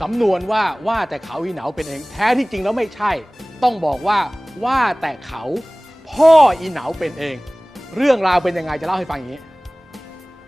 สำนวนว่าว่าแต่เขาอีเหนาเป็นเอง แท้ที่จริงแล้วไม่ใช่ ต้องบอกว่าว่าแต่เขาพ่ออีเหนาเป็นเอง เรื่องราวเป็นยังไงจะเล่าให้ฟังอย่างนี้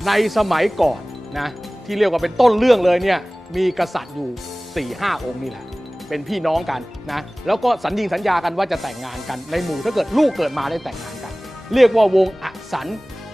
ในสมัยก่อนนะที่เรียกว่าเป็นต้นเรื่องเลยเนี่ยมีกษัตริย์อยู่4ี่ห้าองค์นี่แหละ เป็นพี่น้องกันนะแล้วก็สัญญิงสัญญากันว่าจะแต่งงานกันในหมู่ถ้าเกิดลูกเกิดมาได้แต่งงานกัน เรียกว่าวงอสัน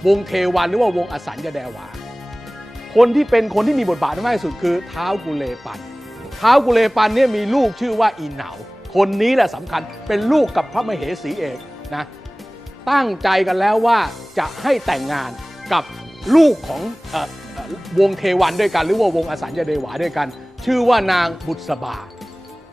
วงเทวันหรือว่าวงอสัญญแดวาคนที่เป็นคนที่มีบทบาทมากที่สุดคือเท้าวกุเลปัน ท้าวกุเลปันเนี่ยมีลูกชื่อว่าอีเหนาคนนี้แหละสำคัญเป็นลูกกับพระมเหสีเอกนะตั้งใจกันแล้วว่าจะให้แต่งงานกับลูกของออเอ่อวงเทวันด้วยกัน หรือว่าวงอสัญญเดวาด้วยกัน ชื่อว่านางบุษบา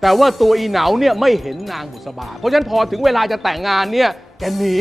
แต่ว่าตัวอีเหนาเนี่ยไม่เห็นนางบุษบา เพราะฉะนั้นพอถึงเวลาจะแต่งงานเนี่ยแกหนี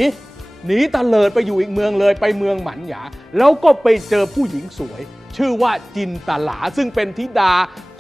หนีตะเลิดไปอยู่อีกเมืองเลยไปเมืองหมันหยา แล้วก็ไปเจอผู้หญิงสวย ชื่อว่าจินตลาซึ่งเป็นธิดา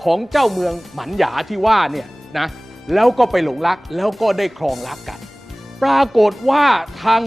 ของเจ้าเมืองหมันหยาที่ว่าเนี่ยนะแล้วก็ไปหลงรักแล้วก็ได้ครองรักกัน ปรากฏว่าทาง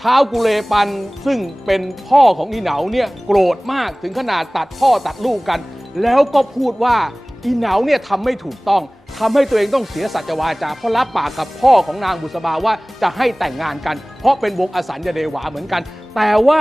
ท้าวกุเลปันซึ่งเป็นพ่อของอีเหนาเนี่ยโกรธมากถึงขนาดตัดพ่อตัดลูกกัน แล้วก็พูดว่าอีเหนาเนี่ยทำไม่ถูกต้อง ทำให้ตัวเองต้องเสียสัจวาจาเพราะรับปากกับพ่อของนางบุษบาว่าจะให้แต่งงานกัน เพราะเป็นวงอสัญญเดวาเหมือนกัน แต่ว่า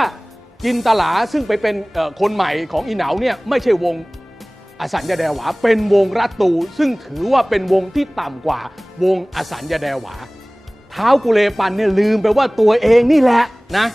จินตลาซึ่งไปเป็นคนใหม่ของอีเหนาเนี่ยไม่ใช่วงอสัญญาแดวาเป็นวงรัตู ซึ่งถือว่าเป็นวงที่ต่ำกว่าวงอสัญญาแดวาเท้ากุเลปันเนี่ยลืมไปว่าตัวเองนี่แหละนะ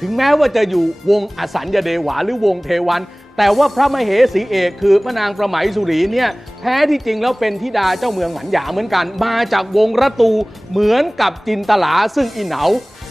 ถึงแม้ว่าจะอยู่วงอสัญญาเดวาหรือวงเทวัน แต่ว่าพระมเหสีเอกคือพระนางประไหมสุรีเนี่ยแท้ที่จริงแล้วเป็นธิดาเจ้าเมืองหมันหยาเหมือนกัน มาจากวงรัตตูเหมือนกับจินตลาซึ่งอีเหนา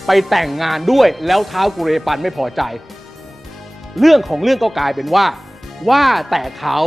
ไปแต่งงานด้วยแล้วเท้าวกุเลปันไม่พอใจ เรื่องของเรื่องก็กลายเป็นว่า ว่าแต่เขา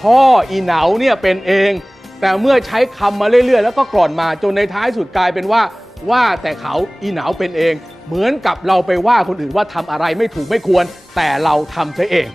พ่ออีเหนาเนี่ยเป็นเอง แต่เมื่อใช้คำมาเรื่อยๆ แล้วก็กร่อนมาจนในท้ายสุดกลายเป็นว่า ว่าแต่เขาอีเหนาเป็นเอง เหมือนกับเราไปว่าคนอื่นว่าทำอะไรไม่ถูกไม่ควร แต่เราทำเสียเอง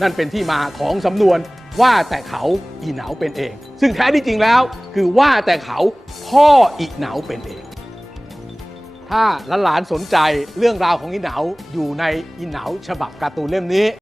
นั่นเป็นที่มาของสำนวนว่าแต่เขาอีเหนาเป็นเอง ซึ่งแท้ที่จริงแล้วคือว่าแต่เขาพ่ออีเหนาเป็นเอง ถ้าหลานๆสนใจเรื่องราวของอีเหนาอยู่ในอีเหนาฉบับการ์ตูนเล่มนี้